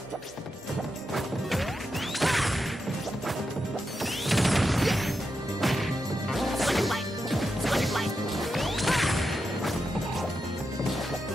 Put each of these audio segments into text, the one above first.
Split!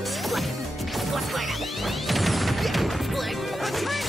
Split! Split! Split!